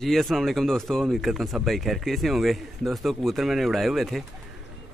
जी असलम दोस्तों, उम्मीद करता हूँ सब भाई खैर कैसे होंगे। दोस्तों, कबूतर मैंने उड़ाए हुए थे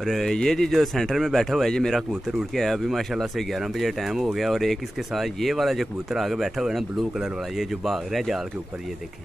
और ये जी जो सेंटर में बैठा हुआ है जी, मेरा कबूतर उड़ के आया। अभी माशाल्लाह से ग्यारह बजे टाइम हो गया और एक इसके साथ ये वाला जो कबूतर आगे बैठा हुआ है ना, ब्लू कलर वाला, ये जो भाग रहा है जाल के ऊपर, ये देखें।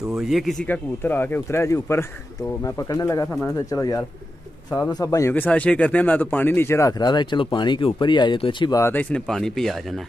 तो ये किसी का कबूतर आके उतरा है जी ऊपर तो मैं पकड़ने लगा था, मैंने सोचा चलो यार, साथ में सब भाइयों के साथ शेयर करते हैं, मैं तो पानी नीचे रख रहा था, चलो पानी के ऊपर ही आ जाए तो अच्छी बात है, इसने पानी पे ही आ जाना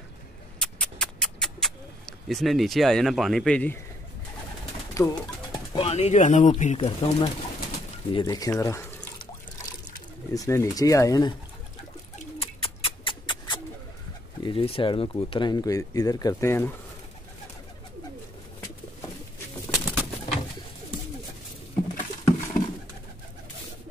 इसने नीचे आ जाना पानी पे जी। तो पानी जो है ना वो फिर करता हूँ मैं। ये देखें ज़रा। इसने नीचे ही आए ना। ये जो इस साइड में कबूतर हैं, इनको इधर करते हैं ना।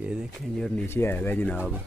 ये देखें जी, और नीचे आएगा जनाब।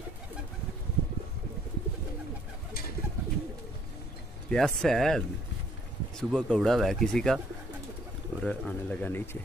प्यास है। सुबह कौड़ा हुआ है किसी का। और आने लगा नीचे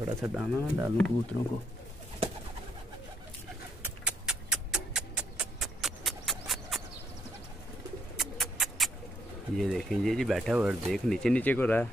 थोड़ा सा दाना ना डालूं कबूतरों को। ये देखें ये जी बैठा हुआ और देख नीचे नीचे को रहा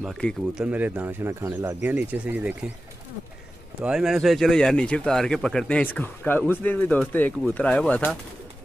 बाकी कबूतर मेरे दाना शाना खाने लग गए नीचे से, ये देखें। तो आज मैंने सोचा, चलो यार, नीचे उतार के पकड़ते हैं इसको। उस दिन भी दोस्तों, एक कबूतर आया हुआ था।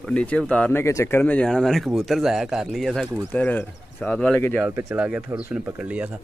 और नीचे उतारने के चक्कर में जो है ना, मैंने कबूतर ज़ाया, कर लिया था, कबूतर साथ वाले के जाल पे चला गया था और उसने पकड़ लिया था।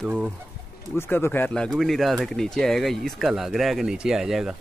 तो उसका तो खैर लग भी नहीं रहा था कि नीचे आएगा, इसका लग रहा है कि नीचे आ जाएगा।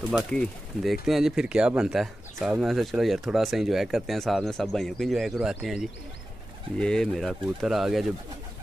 तो बाकी देखते हैं जी, फिर क्या बनता है। साथ में से चलो यार, थोड़ा सा इंजॉय करते हैं साथ में सब भाइयों को इंजॉय करवाते हैं जी। ये मेरा कबूतर आ गया जो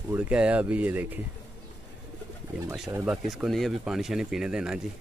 उड़ के आया अभी, ये देखें। ये माशाल्लाह, बाकी इसको नहीं, अभी पानी शानी पीने देना जी।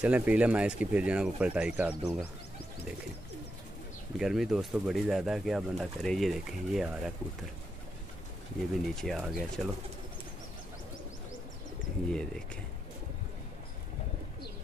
चलें, पी लें, मैं इसकी फिर जो है वो पलटाई कर दूँगा। देखें। गर्मी दोस्तों बड़ी ज़्यादा, क्या बंदा करे? ये देखें, ये आ रहा है कबूतर। ये भी नीचे आ गया, चलो। ये देखें।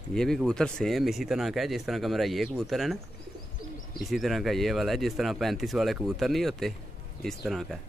ये भी कबूतर सेम इसी तरह का है, जिस तरह का मेरा ये कबूतर है ना? इसी तरह का ये वाला है, जिस तरह पैंतीस वाले कबूतर नहीं होते, इस तरह का।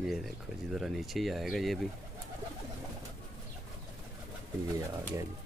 ये देखो जी ज़रा नीचे ही आएगा, ये भी। ये आ गया जी।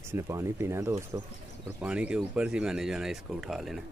इसने पानी पीना है दोस्तों, और पानी के ऊपर से मैंने जो है ना इसको उठा लेना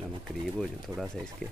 मैं करीब हो जाऊँ थोड़ा सा इसके।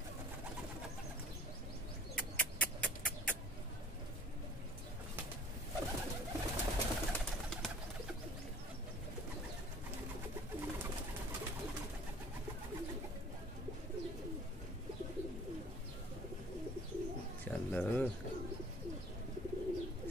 चल।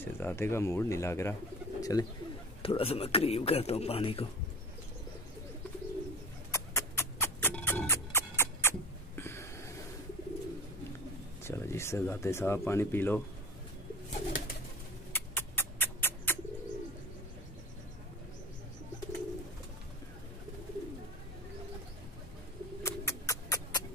शहजादे का मूड नहीं लग रहा चले, थोड़ा सा मैं करीब करता हूँ पानी को। चलो जी, शहजादे साहब, पानी पी लो।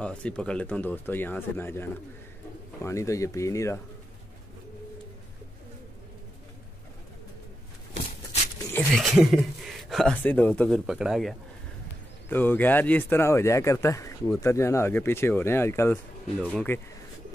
ऐसे पकड़ लेता हूँ दोस्तों, यहाँ से मैं जाना। पानी तो ये पी नहीं रहा। ये देखिए ऐसे दोस्तों फिर पकड़ा गया। तो खैर जी, इस तरह हो जाया करता है। कबूतर जो है ना, आगे पीछे हो रहे हैं आजकल लोगों के।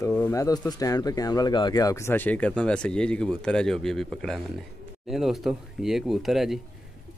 तो मैं दोस्तों स्टैंड पे कैमरा लगा के आपके साथ शेयर करता हूँ। वैसे ये जी कबूतर है जो अभी अभी पकड़ा है मैंने। दोस्तों, ये कबूतर है जी,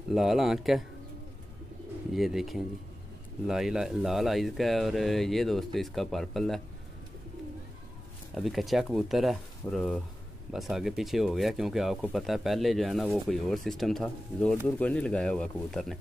लाल आँख है। ये देखें जी। लाई ला, लाल आइज़ का है और ये दोस्तों इसका पर्पल है। अभी कच्चा कबूतर है और बस आगे पीछे हो गया क्योंकि आपको पता है पहले जो है ना वो कोई और सिस्टम था। ज़ोर दूर कोई नहीं लगाया हुआ कबूतर ने।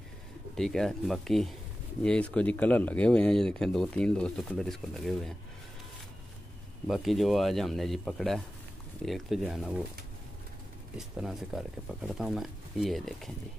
ठीक है बाकी ये इसको जी कलर लगे हुए हैं ये देखें दो तीन दोस्तों कलर इसको लगे हुए हैं। बाकी जो आज हमने जी पकड़ा है एक तो जो है ना वो इस तरह से करके पकड़ता हूँ मैं ये देखें जी।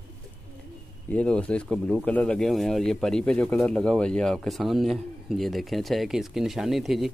ये दोस्तों इसको ब्लू कलर लगे हुए हैं और ये परी पे जो कलर लगा हुआ है, ये आपके सामने ये देखें अच्छा है कि इसकी निशानी थी जी।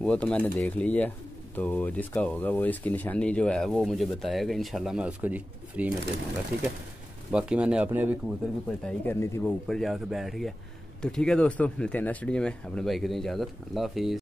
वो तो मैंने देख ली है। तो जिसका होगा वो इसकी निशानी जो है, वो मुझे बताएगा इन मैं उसको जी फ्री में दे दूँगा, ठीक है? बाकी मैंने अपने अभी कबूतर की पलटाई करनी थी, वो ऊपर जाकर बैठ गया। तो ठीक है दोस्तों, मिलते हैं नेक्स्ट वीडियो में। अपने भाई को दें इजाज़त। अल्लाह हाफिज़।